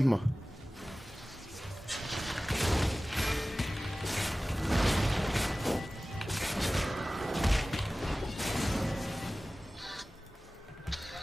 mismo.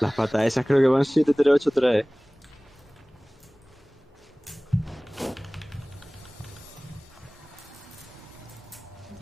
Las patas esas creo que van 7-3-8-3. ¿eh?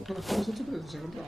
Con las cosas hechas, pero se encontraba.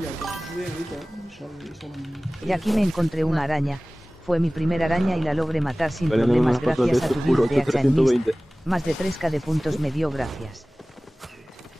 Y al bien, son, son... Y aquí me encontré una araña. Fue mi primera araña y la logré matar sin Vale, no, problemas de gracias a tu de. 320. Más de 3k de puntos me dio gracias.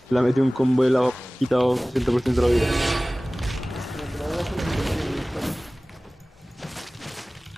Le ha metido un combo y le ha quitado 60% de la vida.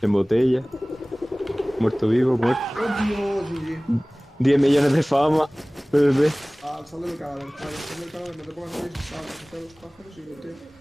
En botella. Muerto vivo, muerto. ¡Oh, Dios! GG. 10 millones de fama. Al sal del cadáver, al sal del cadáver, no te pongas ahí, sal, saca los pájaros y lo tienes.